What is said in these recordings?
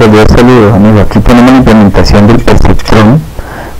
Cordial saludos amigos, aquí ponemos la implementación del perceptron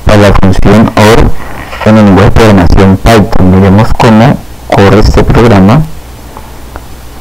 para la función OR en el lenguaje de programación Python. Miremos cómo corre este programa.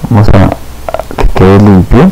Vamos a que quede limpio.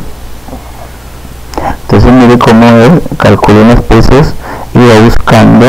Entonces mire cómo él calcula los pesos y va buscando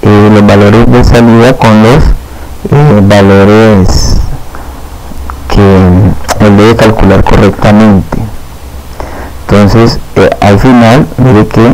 eh, los valores de salida con los eh, valores que él debe calcular correctamente entonces eh, al final mire que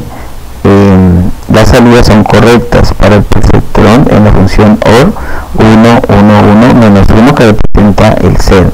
em, las salidas son correctas para el perceptrón en la función OR 1, 1, 1 menos 1 que representa el 0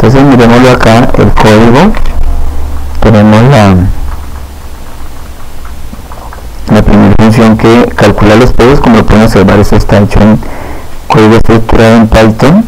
entonces miremoslo acá el código. Tenemos la la primera función que calcula los pesos como lo pueden observar esto está hecho en código estructurado en Python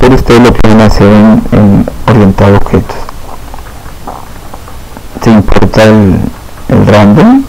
pero ustedes lo pueden hacer en, en orientado objetos se importa el, random.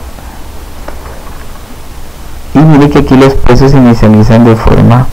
Y mire que aquí los pesos se inicializan de forma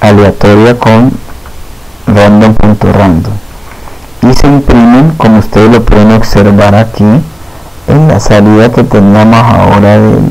aleatoria con random.random random. Y se imprimen como ustedes lo pueden observar aquí en la salida que teníamos ahora del,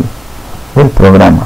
del programa.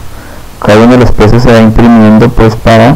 Cada uno de los pesos se va imprimiendo pues para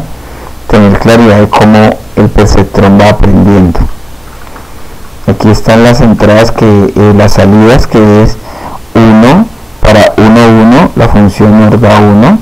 tener claridad de cómo el perceptrón va aprendiendo aquí están las entradas que eh, las salidas que es 1 para 1 1 la función OR da 1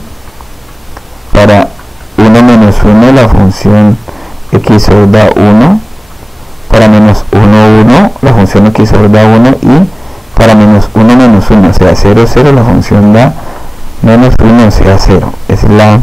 para 1 menos 1 la función XOR da 1 para menos 1 1 la función XOR da 1 y para menos 1 menos 1 o sea 0 0 la función da menos 1 o sea 0 es la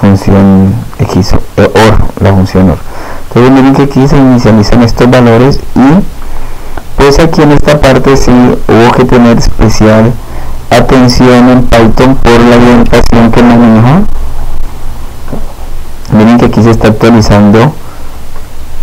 función X eh, OR la función OR entonces miren que aquí se inicializan estos valores y pues aquí en esta parte sí hubo que tener especial atención en Python por la orientación que maneja miren que aquí se está actualizando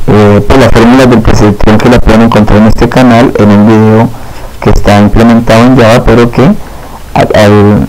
eh, pues la fórmula del perceptrón que la pueden encontrar en este canal en un video que está implementado en Java pero que al,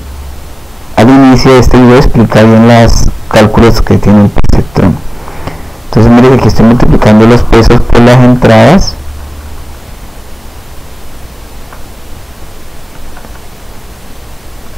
al inicio de este video explica bien los cálculos que tiene el perceptrón entonces mire que aquí estoy multiplicando los pesos por las entradas.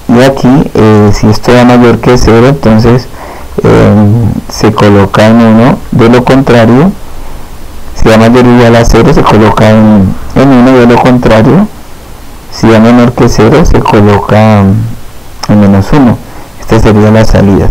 Y aquí eh, si esto da mayor que 0 entonces em, se coloca en 1 de lo contrario si da mayor o igual a 0 se coloca en, 1 de lo contrario si da menor que 0 se coloca en menos 1 estas serían las salidas.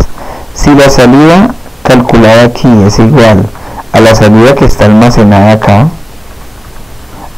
Si la salida calculada aquí es igual a la salida que está almacenada acá.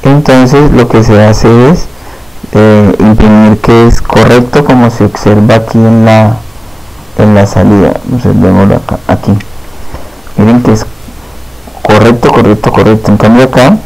Entonces lo que se hace es eh, imprimir que es correcto como se observa aquí en la en la salida. Observémoslo acá aquí. Miren que es correcto correcto correcto. En cambio acá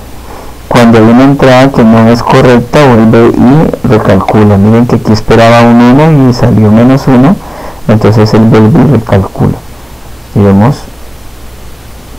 cuando hay una entrada que no es correcta vuelve y recalcula. Miren que aquí esperaba un 1 y salió menos 1 entonces él vuelve y recalcula vemos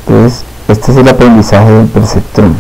entonces este es el aprendizaje del perceptrón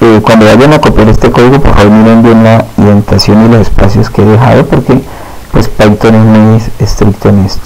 eh, cuando vayan a copiar este código por favor miren bien la orientación y los espacios que he dejado porque pues Python es muy estricto en esto.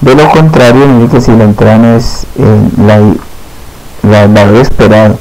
De lo contrario miren que si la entrada no es eh, la, la, valor esperado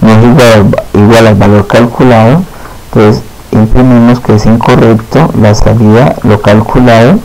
no es igual, igual al valor calculado entonces imprimimos que es incorrecto la salida lo calculado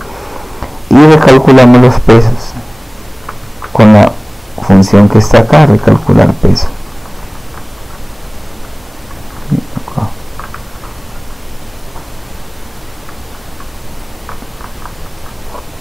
y recalculamos los pesos con la función que está acá, recalcular peso.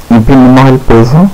Imprimimos el peso.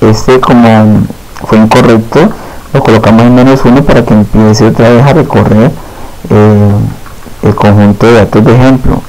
Este como fue incorrecto, lo colocamos en menos 1 para que empiece otra vez a recorrer eh, el conjunto de datos de ejemplo.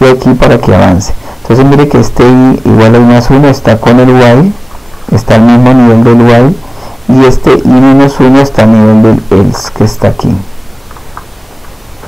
Y aquí para que avance entonces mire que este i igual a i más 1 está con el while está al mismo nivel del while y este i menos 1 está a nivel del else que está aquí.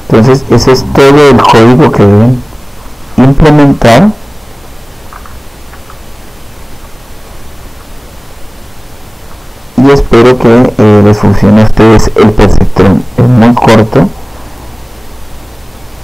Entonces ese es todo el código que deben implementar. Y espero que eh, les funcione a ustedes el perceptrón. Es muy corto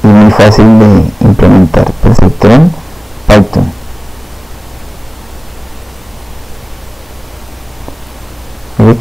y muy fácil de implementar. Perceptrón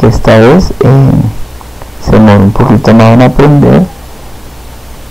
que esta vez eh, se mueve un poquito más en aprender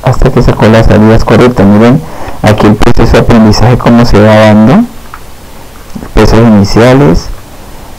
hasta que sacó las salidas correctas. Miren aquí el proceso de aprendizaje como se va dando. Pesos iniciales,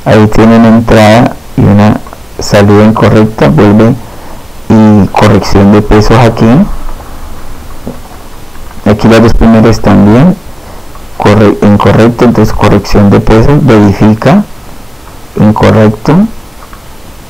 ahí tiene una entrada y una salida incorrecta, vuelve y corrección de pesos aquí. Aquí las dos primeras también, incorrecto, entonces corrección de pesos, verifica, incorrecto,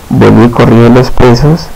vuelve y corrige los pesos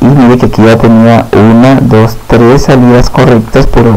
y mire que aquí ya tenía una, dos, tres salidas correctas pero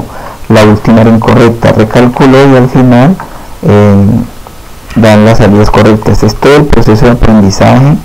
la última era incorrecta. Recalculó y al final eh, dan las salidas correctas. Es todo el proceso de aprendizaje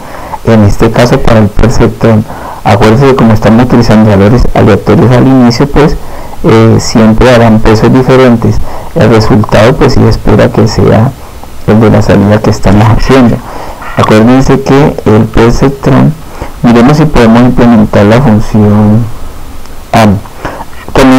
en este caso para el perceptor acuérdense que como estamos utilizando valores aleatorios al inicio pues eh, siempre harán pesos diferentes el resultado pues si espera que sea el de la salida que estamos haciendo acuérdense que el perceptrón miremos si podemos implementar la función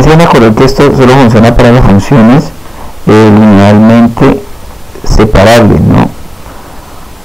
se van a acordar que esto solo funciona para las funciones eh, linealmente separables ¿no?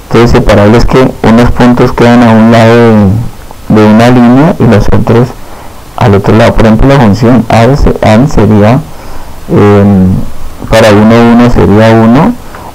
entonces separables que unos puntos quedan a un lado de, una línea y los otros al otro lado. Por ejemplo la función AND sería em, para 1 1 sería 1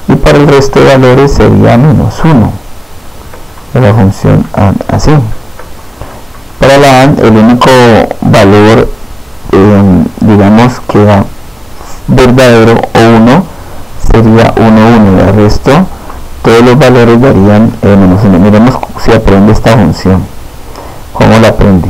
y para el resto de valores sería menos 1 de la función AND así. Para la AND el único valor eh, digamos que va verdadero o 1 sería 1 1 el resto todos los valores darían eh, menos 1 miremos si aprende esta función. Cómo la aprende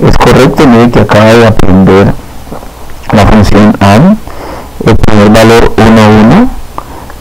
es correcto mire que acaba de aprender la función AND el primer valor 1 1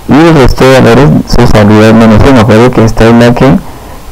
y el resto de valores su salida es menos 1 acuerdo que esta es la que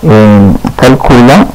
eh, calcula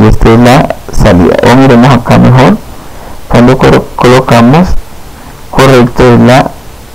y esta es la salida. O miremos acá mejor. Cuando colocamos correcto es la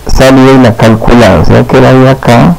salida y la calculada. O sea que la de acá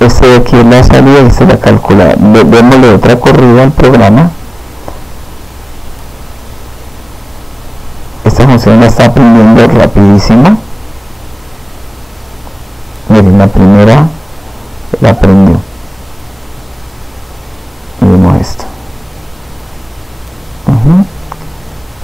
este de aquí es la salida y la calculada démosle otra corrida al programa. Esta función la está aprendiendo rapidísima miren la primera la aprendió. Vemos esto.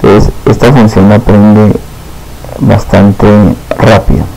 Entonces esta función la aprende bastante rápido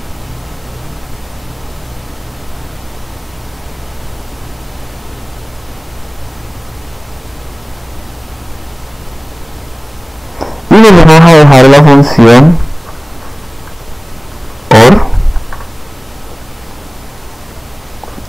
y le vamos a dejar la función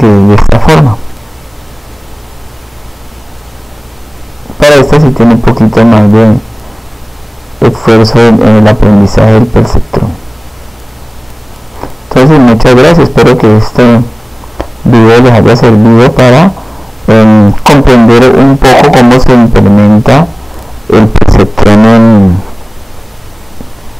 de esta forma. Para esta si tiene un poquito más de esfuerzo en, el aprendizaje del perceptrón entonces muchas gracias. Espero que este video les haya servido para em, comprender un poco cómo se implementa el perceptrón en,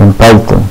en Python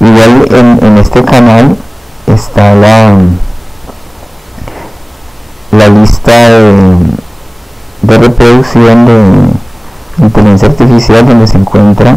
igual en, en este canal está la la lista de, reproducción de inteligencia artificial donde se encuentra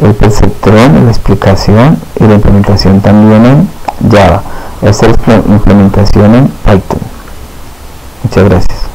el perceptrón, la explicación y la implementación también en Java. Esta es la implementación en Python. Muchas gracias.